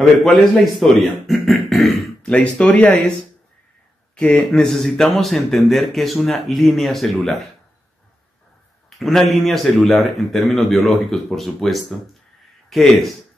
A ver, ¿cuál es la historia? la historia es que necesitamos entender que es una línea celular. Una línea celular, en términos biológicos, por supuesto, ¿qué es?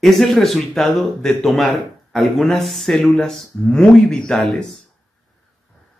Es el resultado de tomar algunas células muy vitales,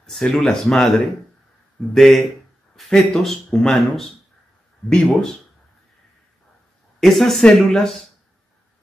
células madre, de fetos humanos vivos. Esas células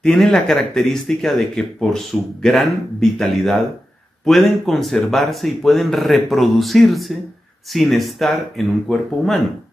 tienen la característica de que por su gran vitalidad pueden conservarse y pueden reproducirse sin estar en un cuerpo humano.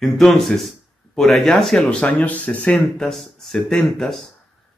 Entonces, por allá hacia los años 60, 70,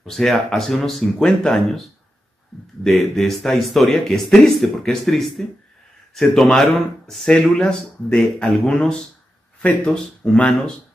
o sea, hace unos 50 años de, esta historia, que es triste, porque es triste, se tomaron células de algunos fetos humanos,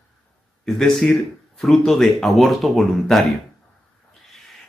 es decir, fruto de aborto voluntario.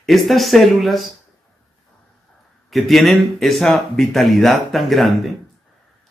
Estas células que tienen esa vitalidad tan grande,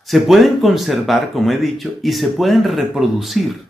se pueden conservar, como he dicho, y se pueden reproducir.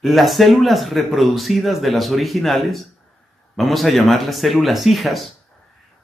Las células reproducidas de las originales, vamos a llamarlas células hijas,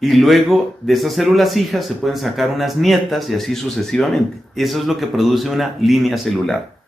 y luego de esas células hijas se pueden sacar unas nietas y así sucesivamente. Eso es lo que produce una línea celular.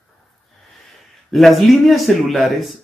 Las líneas celulares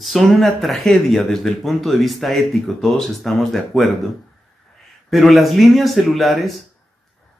son una tragedia desde el punto de vista ético, todos estamos de acuerdo, pero las líneas celulares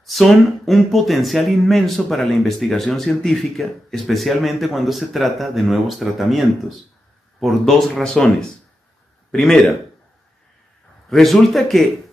son un potencial inmenso para la investigación científica, especialmente cuando se trata de nuevos tratamientos, por dos razones. Primera, resulta que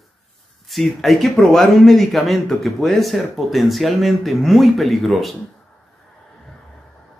si hay que probar un medicamento que puede ser potencialmente muy peligroso,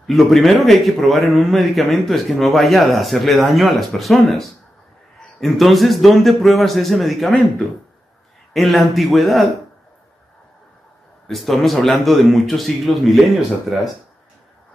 lo primero que hay que probar en un medicamento es que no vaya a hacerle daño a las personas. Entonces, ¿dónde pruebas ese medicamento? En la antigüedad, estamos hablando de muchos siglos, milenios atrás,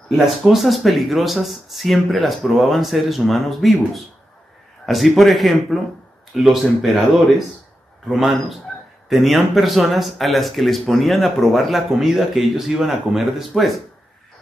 las cosas peligrosas siempre las probaban seres humanos vivos. Así, por ejemplo, los emperadores romanos tenían personas a las que les ponían a probar la comida que ellos iban a comer después.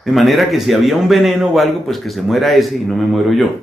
De manera que si había un veneno o algo, pues que se muera ese y no me muero yo.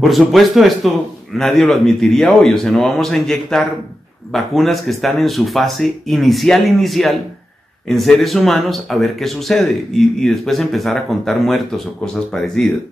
Por supuesto, esto nadie lo admitiría hoy, o sea, no vamos a inyectar vacunas que están en su fase inicial, inicial, en seres humanos, a ver qué sucede y, y después empezar a contar muertos o cosas parecidas.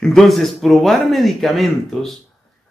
Entonces, probar medicamentos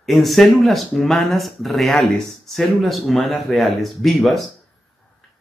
en células humanas reales, células humanas reales, vivas,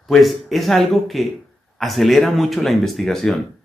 pues es algo que acelera mucho la investigación.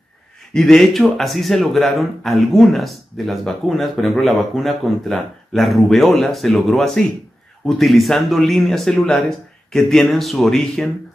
Y de hecho, así se lograron algunas de las vacunas, por ejemplo, la vacuna contra la rubeola se logró así utilizando líneas celulares que tienen su origen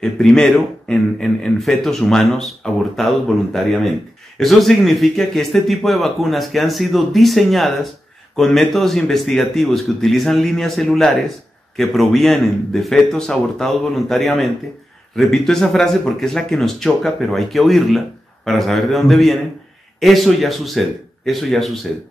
eh, primero en, en fetos humanos abortados voluntariamente. Eso significa que este tipo de vacunas que han sido diseñadas con métodos investigativos que utilizan líneas celulares que provienen de fetos abortados voluntariamente, repito esa frase porque es la que nos choca, pero hay que oírla para saber de dónde vienen, eso ya sucede, eso ya sucede.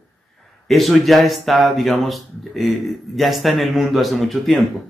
Eso ya está, digamos, eh, ya está en el mundo hace mucho tiempo.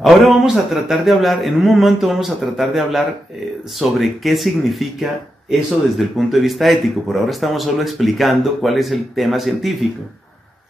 Ahora vamos a tratar de hablar, en un momento vamos a tratar de hablar eh, sobre qué significa eso desde el punto de vista ético. Por ahora estamos solo explicando cuál es el tema científico.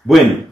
Bueno,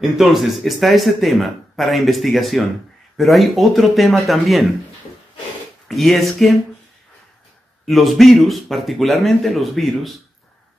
entonces está ese tema para investigación, pero hay otro tema también, y es que los virus, particularmente los virus,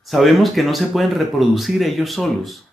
sabemos que no se pueden reproducir ellos solos.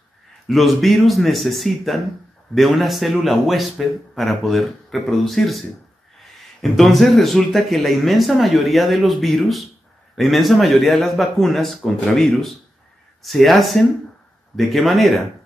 Los virus necesitan de una célula huésped para poder reproducirse. Entonces resulta que la inmensa mayoría de los virus, la inmensa mayoría de las vacunas contra virus, se hacen de qué manera?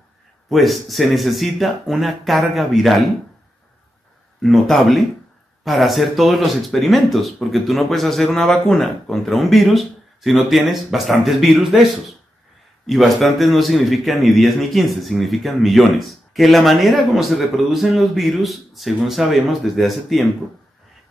Pues se necesita una carga viral notable para hacer todos los experimentos, porque tú no puedes hacer una vacuna contra un virus si no tienes bastantes virus de esos. Y bastantes no significan ni 10 ni 15, significan millones. Que la manera como se reproducen los virus, según sabemos desde hace tiempo,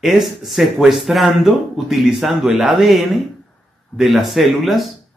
es secuestrando, utilizando el ADN de las células,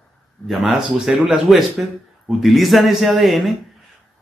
llamadas células huésped, utilizan ese ADN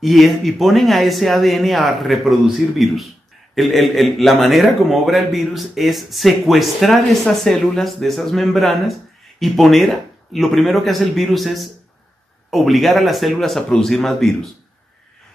y, y ponen a ese ADN a reproducir virus. La manera como obra el virus es secuestrar esas células de esas membranas y poner, lo primero que hace el virus es obligar a las células a producir más virus.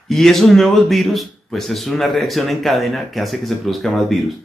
Y esos nuevos virus, pues es una reacción en cadena que hace que se produzca más virus.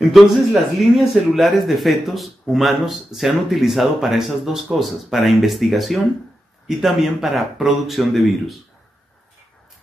Entonces las líneas celulares de fetos humanos se han utilizado para esas dos cosas, para investigación y también para producción de virus.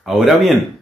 Ahora bien,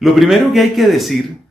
lo primero que hay que decir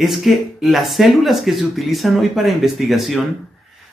es que las células que se utilizan hoy para investigación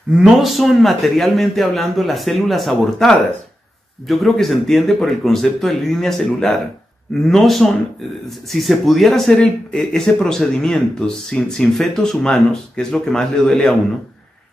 no son materialmente hablando las células abortadas. Yo creo que se entiende por el concepto de línea celular. No son, si se pudiera hacer e, ese procedimiento sin fetos humanos, que es lo que más le duele a uno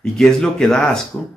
y que es lo que da asco,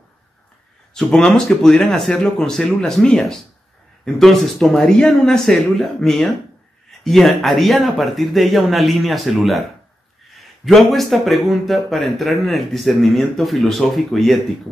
supongamos que pudieran hacerlo con células mías. Entonces tomarían una célula mía y harían a partir de ella una línea celular. Yo hago esta pregunta para entrar en el discernimiento filosófico y ético.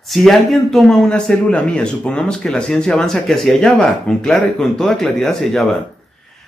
Si alguien toma una célula mía, supongamos que la ciencia avanza que hacia allá va, con, toda claridad hacia allá va.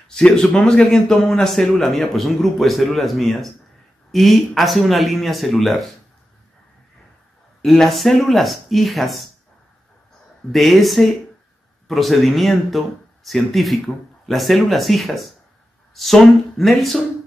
Si, supongamos que alguien toma una célula mía, pues un grupo de células mías, y hace una línea celular. Las células hijas de ese procedimiento científico, las células hijas, son Nelson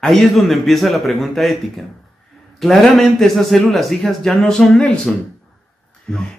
Ahí es donde empieza la pregunta ética. Claramente esas células hijas ya no son Nelson.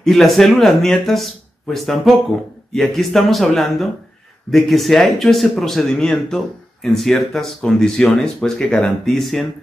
Y las células nietas, pues tampoco. Y aquí estamos hablando de que se ha hecho ese procedimiento en ciertas condiciones, pues que garanticen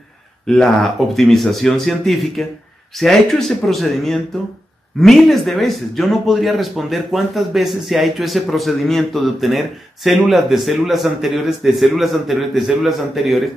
la optimización científica. Se ha hecho ese procedimiento miles de veces. Yo no podría responder cuántas veces se ha hecho ese procedimiento de obtener células de células anteriores, de células anteriores, de células anteriores,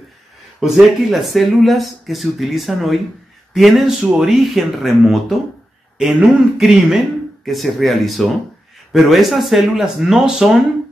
o sea que las células que se utilizan hoy tienen su origen remoto en un crimen que se realizó, pero esas células no son,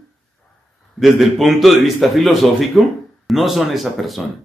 desde el punto de vista filosófico, no son esa persona.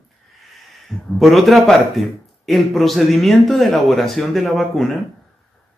Por otra parte, el procedimiento de elaboración de la vacuna,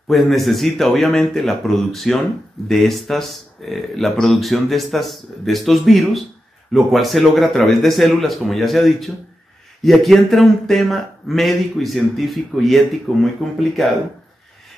pues necesita obviamente la producción de estas, eh, la producción de estas, de estos virus, lo cual se logra a través de células, como ya se ha dicho, y aquí entra un tema médico y científico y ético muy complicado,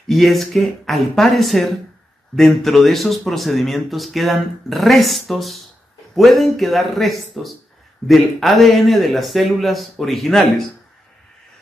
y es que al parecer dentro de esos procedimientos quedan restos, pueden quedar restos del ADN de las células originales.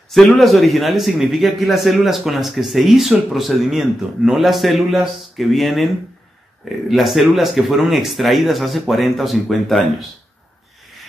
Células originales significa aquí las células con las que se hizo el procedimiento, no las células que vienen, eh, las células que fueron extraídas hace 40 o 50 años.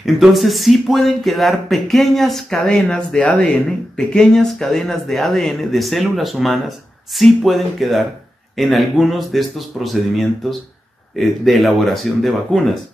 Entonces sí pueden quedar pequeñas cadenas de ADN, pequeñas cadenas de ADN de células humanas, sí pueden quedar en algunos de estos procedimientos eh, de elaboración de vacunas.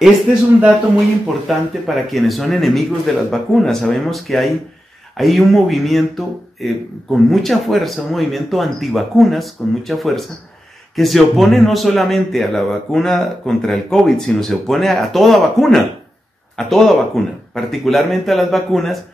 Este es un dato muy importante para quienes son enemigos de las vacunas. Sabemos que hay, hay un movimiento eh, con mucha fuerza, un movimiento antivacunas con mucha fuerza, que se opone no solamente a la vacuna contra el COVID, sino se opone a, toda vacuna, a toda vacuna, particularmente a las vacunas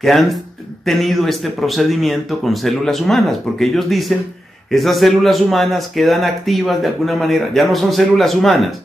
que han tenido este procedimiento con células humanas, porque ellos dicen, esas células humanas quedan activas de alguna manera, ya no son células humanas.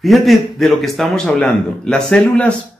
Fíjate de lo que estamos hablando. Las células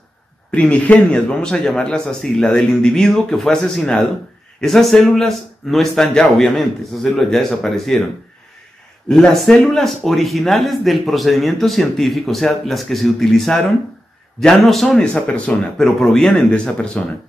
primigenias, vamos a llamarlas así, la del individuo que fue asesinado, esas células no están ya, obviamente, esas células ya desaparecieron. Las células originales del procedimiento científico, o sea, las que se utilizaron, ya no son esa persona, pero provienen de esa persona.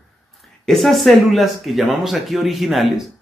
Esas células que llamamos aquí originales,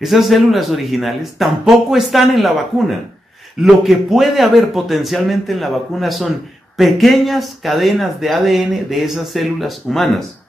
esas células originales tampoco están en la vacuna. Lo que puede haber potencialmente en la vacuna son pequeñas cadenas de ADN de esas células humanas.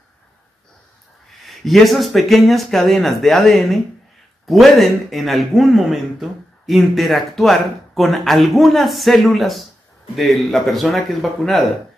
Y esas pequeñas cadenas de ADN pueden en algún momento interactuar con algunas células de la persona que es vacunada.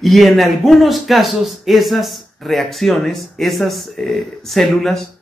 Y en algunos casos esas reacciones, esas eh, células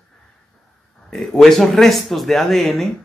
eh, o esos restos de ADN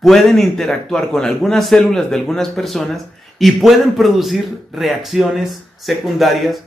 pueden interactuar con algunas células de algunas personas y pueden producir reacciones secundarias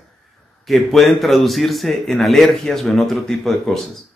que pueden traducirse en alergias o en otro tipo de cosas.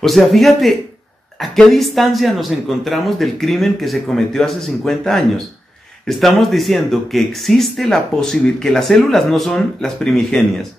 O sea, fíjate ¿A qué distancia nos encontramos del crimen que se cometió hace 50 años? Estamos diciendo que existe la posibilidad, que las células no son las primigenias,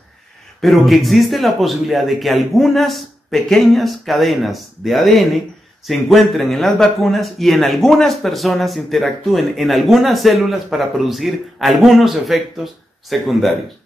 pero que existe la posibilidad de que algunas pequeñas cadenas de ADN se encuentren en las vacunas y en algunas personas interactúen en algunas células para producir algunos efectos secundarios.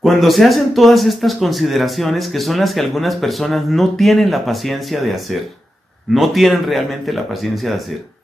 Cuando se hacen todas estas consideraciones, que son las que algunas personas no tienen la paciencia de hacer, no tienen realmente la paciencia de hacer,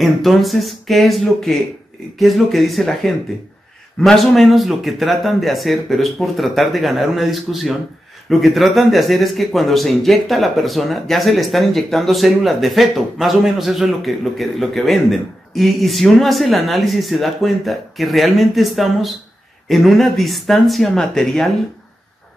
entonces, ¿qué es lo que, qué es lo que dice la gente? Más o menos lo que tratan de hacer, pero es por tratar de ganar una discusión, lo que tratan de hacer es que cuando se inyecta a la persona, ya se le están inyectando células de feto. Más o menos eso es lo que, lo que, lo que venden. Y, y si uno hace el análisis se da cuenta que realmente estamos en una distancia material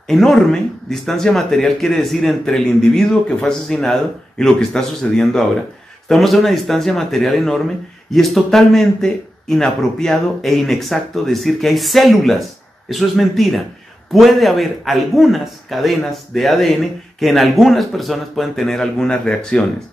enorme. Distancia material quiere decir entre el individuo que fue asesinado y lo que está sucediendo ahora. Estamos en una distancia material enorme y es totalmente inapropiado e inexacto decir que hay células. Eso es mentira puede haber algunas cadenas de ADN que en algunas personas pueden tener algunas reacciones.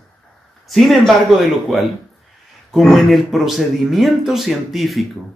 Sin embargo, de lo cual, como en el procedimiento científico,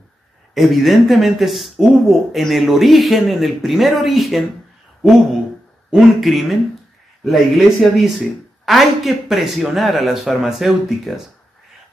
evidentemente hubo en el origen, en el primer origen, hubo un crimen, la iglesia dice, hay que presionar a las farmacéuticas,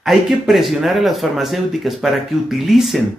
hay que presionar a las farmacéuticas para que utilicen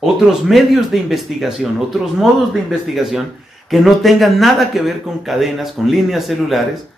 otros medios de investigación, otros modos de investigación que no tengan nada que ver con cadenas, con líneas celulares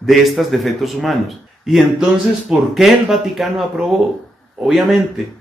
de estos defectos humanos. Y entonces, ¿por qué el Vaticano aprobó? Obviamente,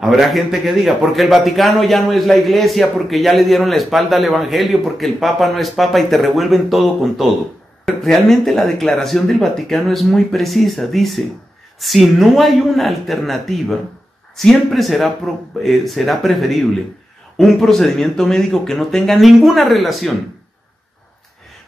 habrá gente que diga, porque el Vaticano ya no es la iglesia, porque ya le dieron la espalda al Evangelio, porque el Papa no es Papa y te revuelven todo con todo. Realmente la declaración del Vaticano es muy precisa. Dice, si no hay una alternativa, Siempre será, eh, será preferible un procedimiento médico que no tenga ninguna relación.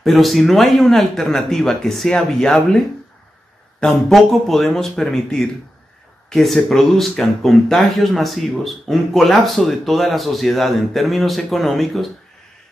Pero si no hay una alternativa que sea viable, tampoco podemos permitir que se produzcan contagios masivos, un colapso de toda la sociedad en términos económicos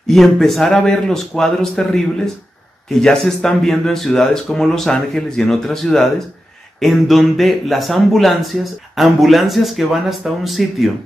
y empezar a ver los cuadros terribles que ya se están viendo en ciudades como Los Ángeles y en otras ciudades, en donde las ambulancias, ambulancias que van hasta un sitio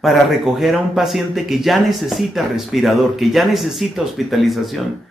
para recoger a un paciente que ya necesita respirador, que ya necesita hospitalización,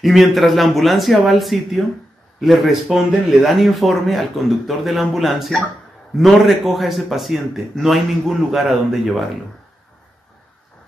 y mientras la ambulancia va al sitio, le responden, le dan informe al conductor de la ambulancia, no recoja a ese paciente, no hay ningún lugar a donde llevarlo.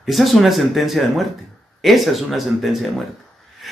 Esa es una sentencia de muerte, esa es una sentencia de muerte.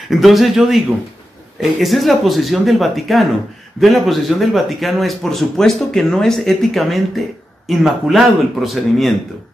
Entonces yo digo, eh, esa es la posición del Vaticano. De la posición del Vaticano es, por supuesto, que no es éticamente inmaculado el procedimiento,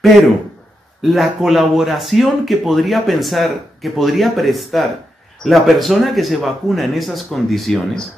pero la colaboración que podría pensar, que podría prestar la persona que se vacuna en esas condiciones,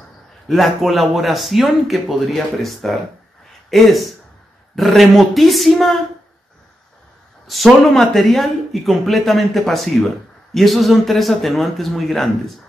la colaboración que podría prestar es remotísima, solo material y completamente pasiva. Y esos son tres atenuantes muy grandes.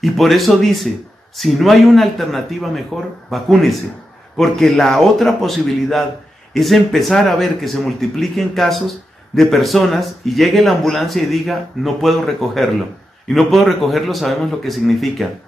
Y por eso dice, si no hay una alternativa mejor, vacúnese. Porque la otra posibilidad es empezar a ver que se multipliquen casos de personas y llegue la ambulancia y diga, no puedo recogerlo. Y no puedo recogerlo, sabemos lo que significa.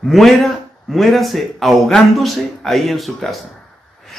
Muera, muérase ahogándose ahí en su casa.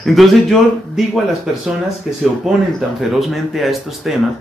Entonces yo digo a las personas que se oponen tan ferozmente a estos temas,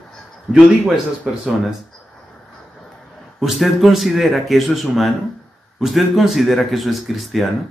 yo digo a esas personas, ¿usted considera que eso es humano? ¿Usted considera que eso es cristiano?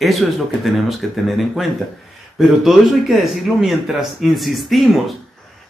Eso es lo que tenemos que tener en cuenta. Pero todo eso hay que decirlo mientras insistimos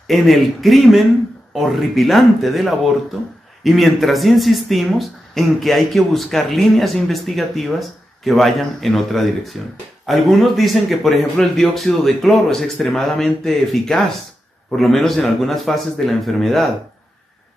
en el crimen horripilante del aborto y mientras insistimos en que hay que buscar líneas investigativas que vayan en otra dirección. Algunos dicen que, por ejemplo, el dióxido de cloro es extremadamente eficaz, por lo menos en algunas fases de la enfermedad.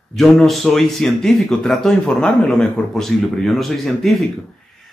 Yo no soy científico, trato de informarme lo mejor posible, pero yo no soy científico.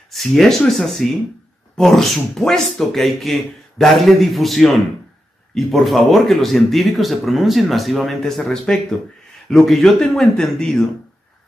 Si eso es así, por supuesto que hay que darle difusión. Y por favor que los científicos se pronuncien masivamente a ese respecto. Lo que yo tengo entendido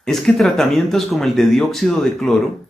es que tratamientos como el de dióxido de cloro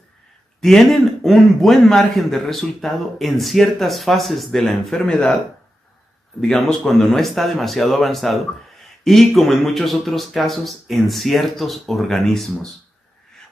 tienen un buen margen de resultado en ciertas fases de la enfermedad, digamos cuando no está demasiado avanzado, y como en muchos otros casos en ciertos organismos.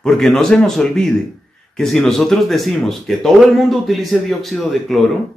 Porque no se nos olvide que si nosotros decimos que todo el mundo utilice dióxido de cloro,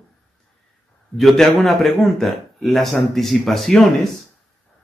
yo te hago una pregunta. Las anticipaciones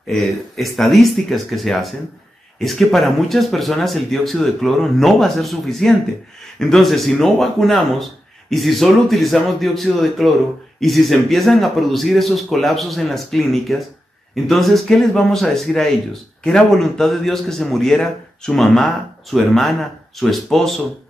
eh, estadísticas que se hacen es que para muchas personas el dióxido de cloro no va a ser suficiente. Entonces, si no vacunamos y si solo utilizamos dióxido de cloro y si se empiezan a producir esos colapsos en las clínicas, entonces, ¿qué les vamos a decir a ellos? Que era voluntad de Dios que se muriera su mamá, su hermana, su esposo.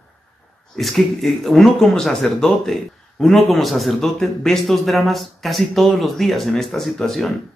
Es que eh, uno como sacerdote, uno como sacerdote ve estos dramas casi todos los días en esta situación.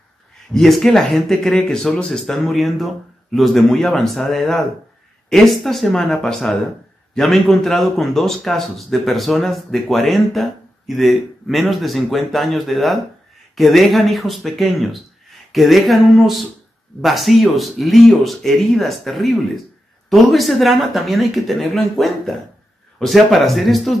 Y es que la gente cree que solo se están muriendo los de muy avanzada edad. Esta semana pasada ya me he encontrado con dos casos de personas de 40 y de menos de 50 años de edad que dejan hijos pequeños que dejan unos vacíos, líos, heridas terribles. Todo ese drama también hay que tenerlo en cuenta. O sea, para hacer estos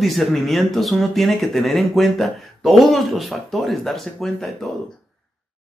discernimientos uno tiene que tener en cuenta todos los factores, darse cuenta de todo.